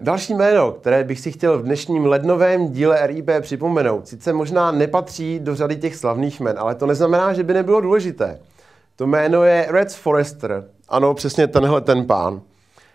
Další jméno, které bych si chtěl v dnešním lednovém díle RIP připomenout, sice možná nepatří do řady těch slavných jmen, ale to neznamená, že by nebylo důležité. To jméno je Red Forrester, ano, přesně tenhle ten pán,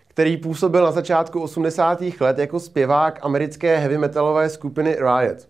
který působil na začátku 80. let jako zpěvák americké heavy metalové skupiny Riot.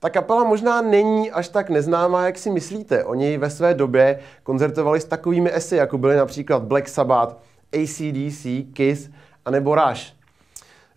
Ta kapela možná není až tak neznámá, jak si myslíte. Oni ve své době koncertovali s takovými esy, jako byly například Black Sabbath, ACDC, Kiss a nebo Rush.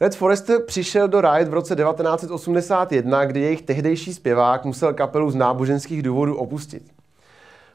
Red Forrester přišel do Riot v roce 1981, kdy jejich tehdejší zpěvák musel kapelu z náboženských důvodů opustit.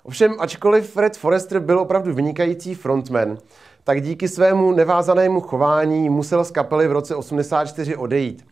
Ovšem, ačkoliv Red Forrester byl opravdu vynikající frontman, tak díky svému nevázanému chování musel z kapely v roce 84 odejít.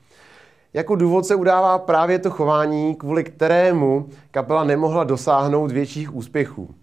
Jako důvod se udává právě to chování, kvůli kterému kapela nemohla dosáhnout větších úspěchů.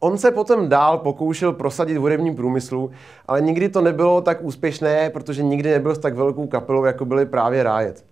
On se potom dál pokoušel prosadit v hudebním průmyslu, ale nikdy to nebylo tak úspěšné, protože nikdy nebyl s tak velkou kapelou, jako byly právě Riot.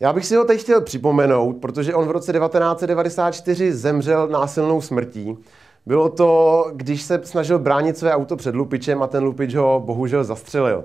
Já bych si ho teď chtěl připomenout, protože on v roce 1994 zemřel násilnou smrtí. Bylo to, když se snažil bránit své auto před lupičem a ten lupič ho bohužel zastřelil.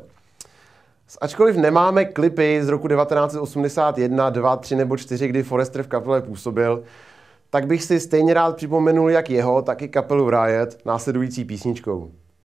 Ačkoliv nemáme klipy z roku 1981, 2, 3 nebo 4, kdy Forrester v kapele působil, tak bych si stejně rád připomenul jak jeho, tak i kapelu Riot následující písničkou.